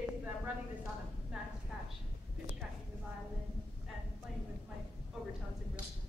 basically I'm running this on a max patch, pitch tracking the violin and playing with my overtones in real time.